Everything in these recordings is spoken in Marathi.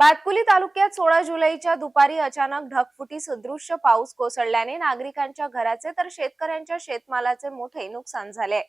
भातकुली तालुक्यात सोळा जुलैच्या दुपारी अचानक ढगफुटी सदृश्य पाऊस कोसळल्याने नागरिकांच्या घराचे तर शेतकऱ्यांच्या शेतमालाचे मोठे नुकसान झाले.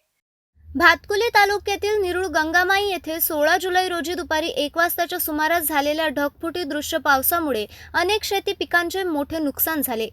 भातकुली तालुक्यातील निरुळ गंगामाई येथे सोळा जुलै रोजी दुपारी एक वाजताच्या सुमारास झालेल्या ढगफुटी दृश्य पावसामुळे अनेक शेती पिकांचे मोठे नुकसान झाले.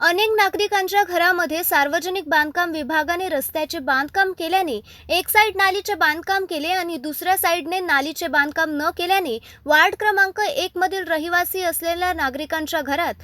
अनेक नागरिकांच्या घरामध्ये सार्वजनिक बांधकाम विभागाने रस्त्याचे बांधकाम केल्याने एक साईड नालीचे बांधकाम केले आणि दुसऱ्या साईडने नालीचे बांधकाम न केल्याने वार्ड क्रमांक एक मधील रहिवासी असलेल्या नागरिकांच्या घरात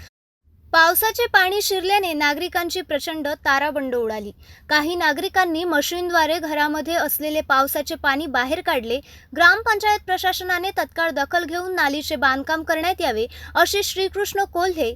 पावसाचे पाणी शिरल्याने नागरिकांची प्रचंड ताराबंड उडाली. काही नागरिकांनी मशीनद्वारे घरामध्ये असलेले पावसाचे पाणी बाहेर काढले. ग्रामपंचायत प्रशासनाने तत्काळ दखल घेऊन नालीचे बांधकाम करण्यात यावे अशी श्रीकृष्ण कोल्हे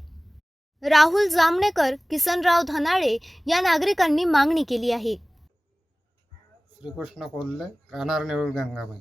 राहुल जामणेकर किसनराव धनाळे या नागरिकांनी मागणी केली आहे. श्रीकृष्ण कोल्हे राहणार नेरूळ गंगाबाई.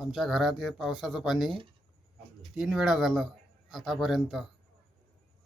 आमच्या घरात हे पावसाचं पाणी तीन वेळा झालं आतापर्यंत.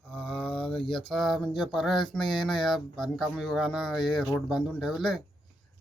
अं, याचा म्हणजे पर्यायच नाही आहे ना या बांधकाम विभागानं हे रोड बांधून ठेवले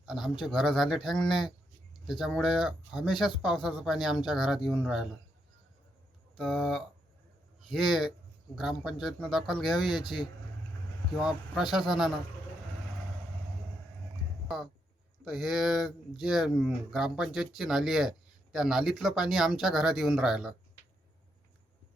आणि आमचे घरं झाले ठेंगणे. त्याच्यामुळे हमेशाच पावसाचं पाणी आमच्या घरात येऊन राहिलं. तर हे ग्रामपंचायतनं दखल घ्यावी याची किंवा प्रशासनानं. तर हे जे ग्रामपंचायतची नाली आहे त्या नालीतलं पाणी आमच्या घरात येऊन राहिलं.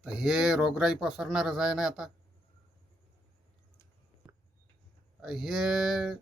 तर हे रोगराई पसरणारच आहे ना आता. हे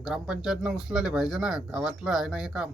ग्रामपंचायतनं उचलले पाहिजे ना गावातलं आहे ना हे काम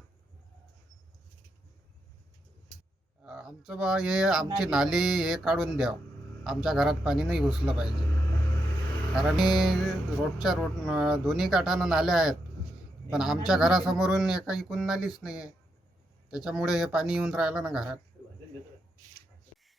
अं, आमचं बा हे आमची नाली हे काढून द्या. आमच्या घरात पाणी नाही घुसलं पाहिजे. कारण हे रोडच्या रोड दोन्ही काठानं नाल्या आहेत. पण आमच्या घरासमोरून एका इकून नालीच नाही आहे त्याच्यामुळे हे पाणी येऊन राहिलं ना घरात.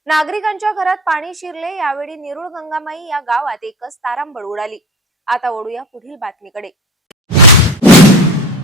नागरिकांच्या घरात पाणी शिरले यावेळी निरुळ गंगामाई या गावात एकच तारांबळ उडाली. आता ओढूया पुढील बातमीकडे.